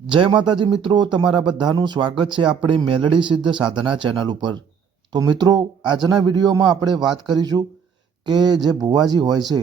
જય માતાજી મિત્રો, તમારા બધાનું સ્વાગત છે આપણી મેલડી સિદ્ધ સાધના ચેનલ ઉપર. તો મિત્રો, આજના વિડીયોમાં આપણે વાત કરીશું કે જે ભુવાજી હોય છે,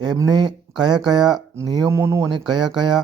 એમને કયા કયા નિયમોનું અને કયા કયા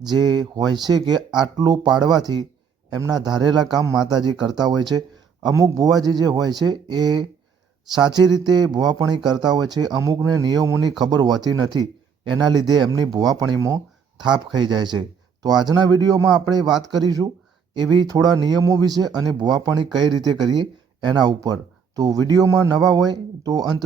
જે હોય છે કે આટલું પાડવાથી એમના ધારેલા કામ માતાજી કરતા હોય છે. અમુક ભુવાજી જે હોય છે, એ સાચી રીતે ભુવાપણી કરતા હોય છે. અમુકને નિયમોની ખબર હોતી નથી. એના લીધે એમની ભુવાપણીમાં થાપ ખાઈ જાય છે. તો આજના વિડીયોમાં આપણે વાત કરીશું એવી થોડા નિયમો વિશે અને ભુવાપણી કઈ રીતે કરીએ એના ઉપર. તો વિડીયોમાં નવા હોય તો અંત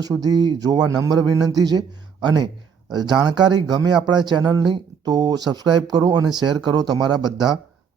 સુધી જોવા નમ્ર વિનંતી છે અને જાણકારી ગમે આપણા ચેનલની તો સબસ્ક્રાઈબ કરો અને શેર કરો તમારા બધા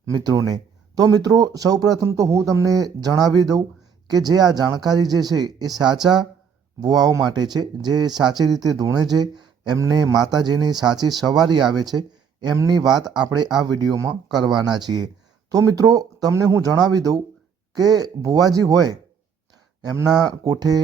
મિત્રોને. તો મિત્રો, સૌપ્રથમ તો હું તમને જણાવી દઉં કે જે આ જાણકારી જે છે એ સાચા ભુવાઓ માટે છે, જે સાચી રીતે ધૂણે છે, એમને માતાજીની સાચી સવારી આવે છે એમની વાત આપણે આ વિડીયોમાં કરવાના છીએ. તો મિત્રો, તમને હું જણાવી દઉં કે ભુવાજી હોય, એમના કોઠે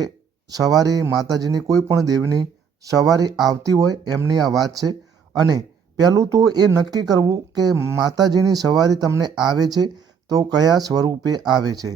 સવારી માતાજીની કોઈ પણ દેવની સવારી આવતી હોય એમની આ વાત છે. અને પહેલું તો એ નક્કી કરવું કે માતાજીની સવારી તમને આવે છે તો કયા સ્વરૂપે આવે છે.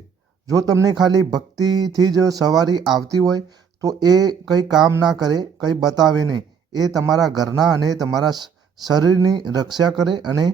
જો તમને ખાલી ભક્તિથી જ સવારી આવતી હોય, તો એ કંઈ કામ ના કરે, કંઈ બતાવે નહીં. એ તમારા ઘરના અને તમારા શરીરની રક્ષા કરે અને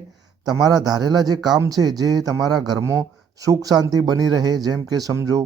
તમારા ધારેલા જે કામ છે, જે તમારા ઘરમાં સુખ શાંતિ બની રહે, જેમ કે સમજો,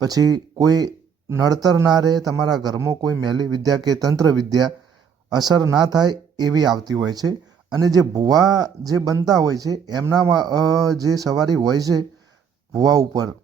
પછી કોઈ નડતર ના રહે, તમારા ઘરમાં કોઈ મેલી વિદ્યા કે તંત્ર વિદ્યા અસર ના થાય એવી આવતી હોય છે. અને જે ભૂવા જે બનતા હોય છે એમનામાં જે સવારી હોય છે, ભુવા ઉપર,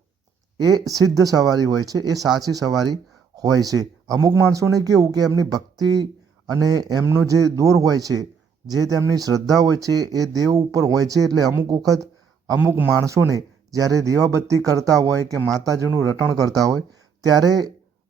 એ સિદ્ધ સવારી હોય છે, એ સાચી સવારી હોય છે. અમુક માણસોને કેવું કે એમની ભક્તિ અને એમનો જે દોર હોય છે જે તેમની શ્રદ્ધા હોય છે, એ દેવ ઉપર હોય છે એટલે અમુક વખત અમુક માણસોને જ્યારે દીવાબત્તી કરતા હોય કે માતાજીનું રટણ કરતા હોય, ત્યારે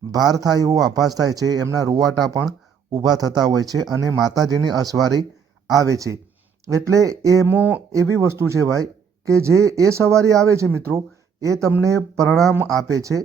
ભાર થાય એવો આભાસ થાય છે, એમના રૂવાટા પણ ઊભા થતા હોય છે અને માતાજીની અસવારી આવે છે. એટલે એમાં એવી વસ્તુ છે ભાઈ કે જે એ સવારી આવે છે મિત્રો, એ તમને પરિણામ આપે છે.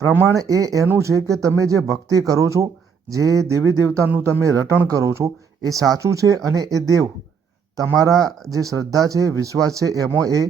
પ્રમાણ એ એનું છે કે તમે જે ભક્તિ કરો છો, જે દેવી દેવતાનું તમે રટણ કરો છો એ સાચું છે અને એ દેવ. તમારા જે શ્રદ્ધા છે, વિશ્વાસ છે, એમાં એ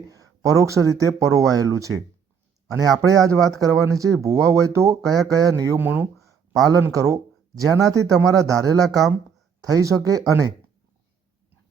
પરોક્ષ રીતે પરોવાયેલું છે. અને આપણે આજ વાત કરવાની છે, ભૂવા હોય તો કયા કયા નિયમોનું પાલન કરો જેનાથી તમારા ધારેલા કામ થઈ શકે અને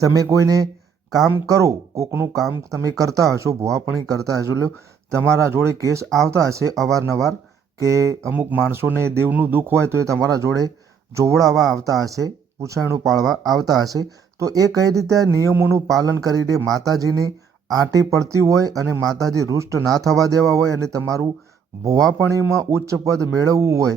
તમે કોઈને કામ કરો, કોકનું કામ તમે કરતા હશો ભૂવાપણી કરતા હશો, એટલે તમારા જોડે કેસ આવતા હશે અવારનવાર કે અમુક માણસોને દેવનું દુઃખ હોય તો એ તમારા જોડે જોવડાવવા આવતા હશે. પૂછાણું પાળવા આવતા હશે, તો એ કઈ રીતે નિયમોનું પાલન કરીને માતાજીની આંટી પડતી હોય અને માતાજી રૂષ્ટ ના થવા દેવા હોય અને તમારું ભોવાપણીમાં ઉચ્ચ પદ મેળવવું હોય,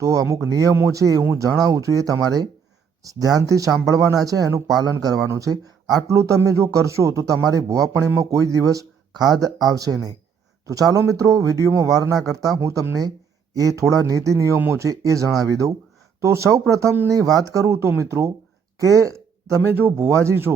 તો અમુક નિયમો છે એ હું જણાવું છું, એ તમારે ધ્યાનથી સાંભળવાના છે, એનું પાલન કરવાનું છે. આટલું તમે જો કરશો, તો તમારી ભોવાપણીમાં કોઈ દિવસ ખાદ આવશે નહીં. તો ચાલો મિત્રો, વિડીયોમાં વાર ના કરતાં હું તમને એ થોડા નીતિ નિયમો છે એ જણાવી દઉં. તો સૌ પ્રથમની વાત કરું તો મિત્રો કે તમે જો ભુવાજી છો,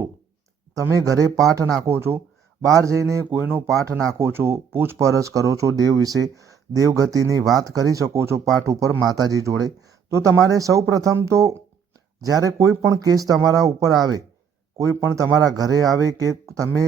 તમે ઘરે પાઠ નાખો છો, બહાર જઈને કોઈનો પાઠ નાખો છો, પૂછપરછ કરો છો દેવ વિશે, દેવગતિની વાત કરી શકો છો પાઠ ઉપર માતાજી જોડે, તો તમારે સૌ પ્રથમ તો જ્યારે કોઈ પણ કેસ તમારા ઉપર આવે, કોઈ પણ તમારા ઘરે આવે કે તમે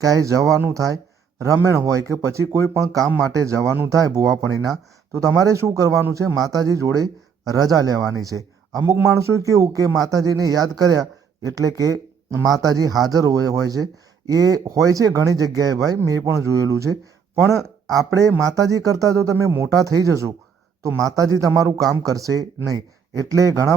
ક્યાંય જવાનું થાય, રમેણ હોય કે પછી કોઈ પણ કામ માટે જવાનું થાય ભુવાપણીના, તો તમારે શું કરવાનું છે? માતાજી જોડે રજા લેવાની છે. અમુક માણસો કેવું કે માતાજીને યાદ કર્યા એટલે કે માતાજી હાજર હોય હોય છે. એ હોય છે ઘણી જગ્યાએ ભાઈ, મેં પણ જોયેલું છે. પણ આપણે માતાજી કરતાં જો તમે મોટા થઈ જશો, તો માતાજી તમારું કામ કરશે નહીં. એટલે ઘણા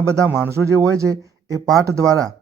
બધા માણસો જે હોય છે, એ પાઠ દ્વારા,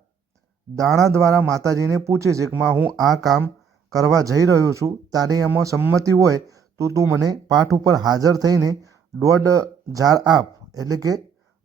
દાણા દ્વારા માતાજીને પૂછે છે કે, માં, હું આ કામ કરવા જઈ રહ્યો છું. તારી એમાં સંમતિ હોય તો તું મને પાઠ ઉપર હાજર થઈને દોઢ ઝાડ આપ. એટલે કે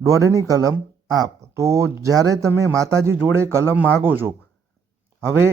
દોઢની કલમ આપ. તો જ્યારે તમે માતાજી જોડે કલમ માગો છો, હવે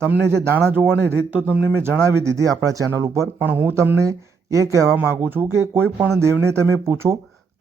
તમને જે દાણા જોવાની રીત તો તમને મેં જણાવી દીધી આપણા ચેનલ ઉપર, પણ હું તમને એ કહેવા માગું છું કે કોઈ પણ દેવને તમે પૂછો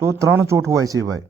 તો ત્રણ ચોટ હોય છે ભાઈ.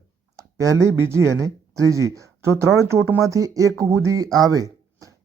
પહેલી, બીજી અને ત્રીજી. જો ત્રણ ચોટમાંથી એક સુધી આવે,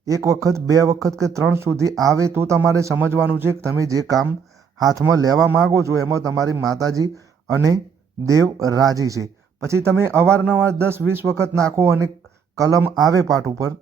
એક વખત, બે વખત કે ત્રણ સુધી આવે તો તમારે સમજવાનું છે કે તમે જે કામ હાથમાં લેવા માગો છો એમાં તમારી માતાજી અને દેવ રાજી છે. પછી તમે અવારનવાર દસ વીસ વખત નાખો અને કલમ આવે પાઠ ઉપર.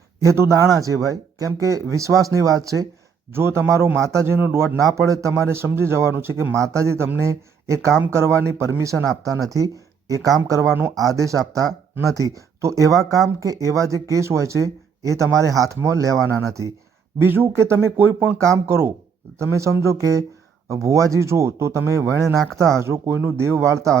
એ તો દાણા છે ભાઈ. કેમ કે વિશ્વાસની વાત છે. જો તમારો માતાજીનો દોડ ના પડે, તમારે સમજી જવાનું છે કે માતાજી તમને એ કામ કરવાની પરમિશન આપતા નથી, એ કામ કરવાનો આદેશ આપતા નથી. તો એવા કામ કે એવા જે કેસ હોય છે, એ તમારે હાથમાં લેવાના નથી. બીજું કે તમે કોઈ પણ કામ કરો, તમે સમજો કે ભુવાજી છો તો તમે વણ નાખતા હશો, કોઈનું દેવ વાળતા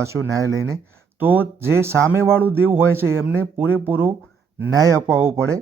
હશો ન્યાય લઈને, તો જે સામેવાળું દેવ હોય છે, એમને પૂરેપૂરો ન્યાય અપાવવો પડે,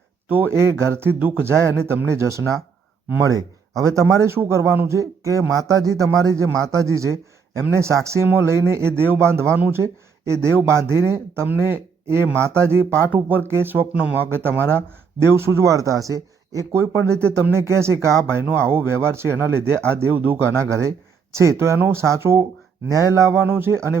તો એ ઘરથી દુઃખ જાય અને તમને જસના મળે. હવે તમારે શું કરવાનું છે કે માતાજી, તમારી જે માતાજી છે, એમને સાક્ષીમાં લઈને એ દેવ બાંધવાનું છે, એ દેવ બાંધીને તમને એ માતાજી પાઠ ઉપર કે સ્વપ્નમાં કે તમારા દેવ સુજવાડતા હશે એ કોઈ પણ રીતે તમને કહેશે કે આ ભાઈનો આવો વ્યવહાર છે, એના લીધે આ દેવ દુઃખ આના ઘરે છે. તો એનો સાચો ન્યાય લાવવાનો છે અને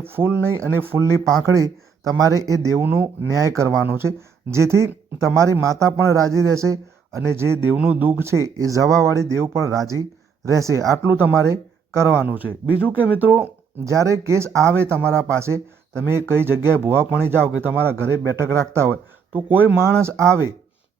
ફૂલ નહીં અને ફૂલની પાંખડી તમારે એ દેવનો ન્યાય કરવાનો છે. જેથી તમારી માતા પણ રાજી રહેશે અને જે દેવનું દુઃખ છે એ જવાવાળી દેવ પણ રાજી રહેશે. આટલું તમારે કરવાનું છે. બીજું કે મિત્રો, જ્યારે કેસ આવે તમારા પાસે, તમે કઈ જગ્યાએ ભૂવાપણી જાઓ કે તમારા ઘરે બેઠક રાખતા હોય, તો કોઈ માણસ આવે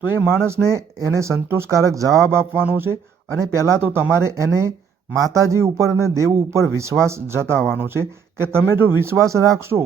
તો એ માણસને એને સંતોષકારક જવાબ આપવાનો છે અને પહેલાં તો તમારે એને માતાજી ઉપર અને દેવ ઉપર વિશ્વાસ જતાવવાનો છે કે તમે જો વિશ્વાસ રાખશો,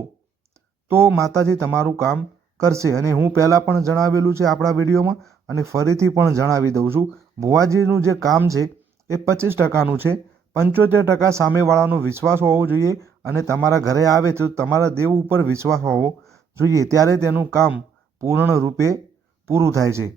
તો માતાજી તમારું કામ કરશે. અને હું પહેલાં પણ જણાવેલું છે આપણા વિડીયોમાં અને ફરીથી પણ જણાવી દઉં છું. ભુવાજીનું જે કામ છે એ પચીસ ટકાનું છે. પંચોતેર ટકા સામેવાળાનો વિશ્વાસ હોવો જોઈએ અને તમારા ઘરે આવે તો તમારા દેવ ઉપર વિશ્વાસ હોવો જોઈએ. ત્યારે તેનું કામ પૂર્ણ રૂપે પૂરું થાય છે.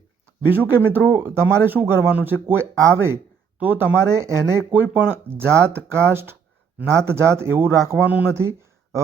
બીજું કે મિત્રો, તમારે શું કરવાનું છે? કોઈ આવે તો તમારે એને કોઈ પણ જાત કાસ્ટ નાત જાત એવું રાખવાનું નથી.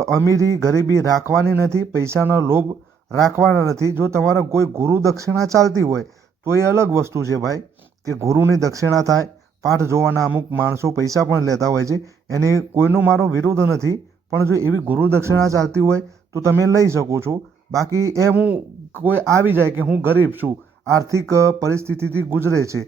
અમીરી, ગરીબી રાખવાની નથી, પૈસાનો લોભ રાખવાના નથી. જો તમારા કોઈ ગુરુ દક્ષિણા ચાલતી હોય, તો એ અલગ વસ્તુ છે ભાઈ. કે ગુરુની દક્ષિણા થાય, પાઠ જોવાના અમુક માણસો પૈસા પણ લેતા હોય છે. એની કોઈનો મારો વિરોધ નથી. પણ જો એવી ગુરુ દક્ષિણા ચાલતી હોય, તો તમે લઈ શકો છો. બાકી એમ હું કોઈ આવી જાય કે હું ગરીબ છું, આર્થિક પરિસ્થિતિથી ગુજરે છે.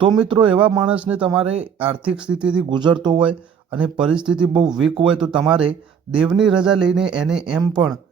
તો મિત્રો એવા માણસને તમારે આર્થિક સ્થિતિથી ગુજરતો હોય અને પરિસ્થિતિ બહુ વીક હોય તો તમારે દેવની રજા લઈને એને એમ પણ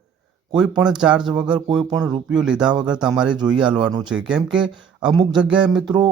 કોઈ પણ ચાર્જ વગર, કોઈ પણ રૂપિયો લીધા વગર તમારે જોઈ આલવાનું છે. કેમ કે અમુક જગ્યાએ મિત્રો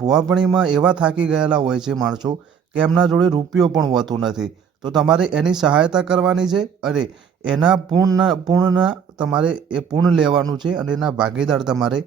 ભુવાપણીમાં એવા થાકી ગયેલા હોય છે માણસો કે એમના જોડે રૂપિયો પણ હોતો નથી. તો તમારે એની સહાયતા કરવાની છે અને એના પૂર્ણ પૂર્ણના તમારે એ પૂર્ણ લેવાનું છે અને એના ભાગીદાર તમારે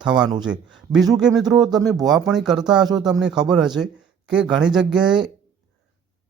થવાનું છે. બીજું કે મિત્રો, તમે ભોવાપણી કરતા હશો, તમને ખબર હશે કે ઘણી જગ્યાએ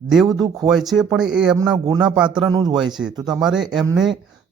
દેવદુખ હોય છે, પણ એ એમના ગુના પાત્રનું જ હોય છે. તો તમારે એમને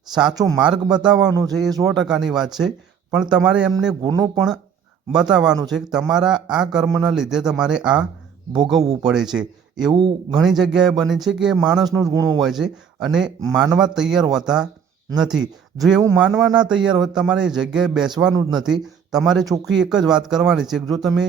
સાચો માર્ગ બતાવવાનો છે, એ સો ટકાની વાત છે. પણ તમારે એમને ગુનો પણ બતાવવાનો છે કે તમારા આ કર્મના લીધે તમારે આ ભોગવવું પડે છે. એવું ઘણી જગ્યાએ બને છે કે માણસનો જ ગુનો હોય છે અને માનવા તૈયાર હોતા નથી. જો એવું માનવા ના તૈયાર હોય તમારે એ જગ્યાએ બેસવાનું જ નથી. તમારે ચોખ્ખી એક જ વાત કરવાની છે જો તમે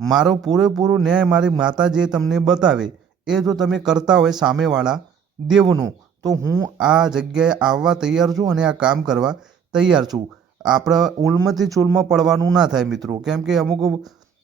મારો પૂરેપૂરો ન્યાય મારી માતાજીએ તમને બતાવે, એ જો તમે કરતા હોય સામેવાળા દેવનું, તો હું આ જગ્યાએ આવવા તૈયાર છું અને આ કામ કરવા તૈયાર છું. આપણા ઉલમથી ચૂલમાં પડવાનું ના થાય મિત્રો. કેમ કે અમુક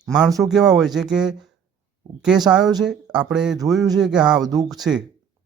માણસો કેવા હોય છે કે કેસ આવ્યો છે, આપણે જોયું છે કે હા, દુઃખ છે.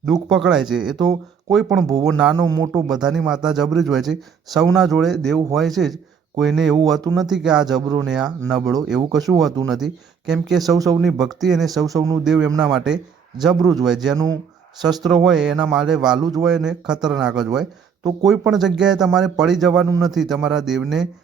દુઃખ પકડાય છે. એ તો કોઈ પણ ભૂવો, નાનો, મોટો, બધાની માતા જબરી જ હોય છે. સૌના જોડે દેવ હોય છે જ. કોઈને એવું હોતું નથી કે આ જબરો ને આ નબળો, એવું કશું હોતું નથી. કેમ કે સૌ સૌની ભક્તિ અને સૌ સૌનું દેવ એમના માટે જબરું જ હોય. જેનું શસ્ત્ર હોય એના માટે વાલું જ હોય ને ખતરનાક જ હોય. તો કોઈ પણ જગ્યાએ તમારે પડી જવાનું નથી. તમારા દેવને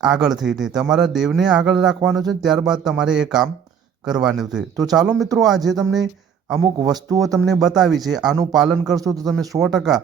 આગળ થઈને. તમારા દેવને આગળ રાખવાનો છે ત્યારબાદ તમારે એ કામ કરવાનું છે. તો ચાલો મિત્રો, આજે તમને અમુક વસ્તુઓ તમને બતાવી છે, આનું પાલન કરશો તો તમે સો ટકા.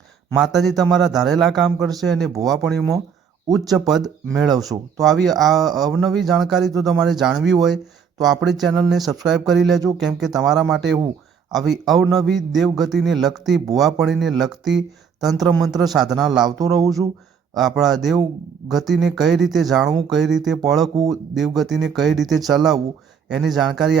માતાજી તમારા ધારેલા કામ કરશે અને ભુવાપણીમાં ઉચ્ચ પદ મેળવશો. તો આવી આ અવનવી જાણકારી તો તમારે જાણવી હોય, તો આપણી ચેનલને સબસ્ક્રાઈબ કરી લેજો. કેમ કે તમારા માટે હું આવી અવનવી દેવગતિને લગતી ભુવાપણીને લગતી તંત્ર મંત્ર સાધના લાવતો રહું છું. આપણા દેવગતિને કઈ રીતે જાણવું, કઈ રીતે પળકવું, દેવગતિને કઈ રીતે ચલાવવું, એની જાણકારી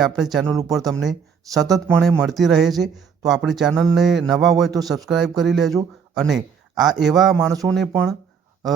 આપણે ચેનલ ઉપર તમને સતતપણે મળતી રહે છે, તો આપણી ચેનલને નવા હોય તો સબસ્ક્રાઈબ કરી લેજો અને આ એવા માણસોને પણ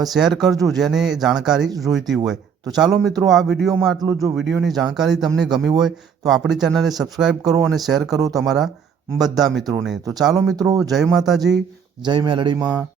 શેર કરજો જેને જાણકારી જોઈતી હોય. તો ચાલો મિત્રો, આ વિડીયોમાં આટલું જો. વિડીયોની જાણકારી તમને ગમી હોય, તો આપણી ચેનલને સબસ્ક્રાઈબ કરો અને શેર કરો તમારા બધા મિત્રોને. તો ચાલો મિત્રો, જય માતાજી, જય મેલડીમાં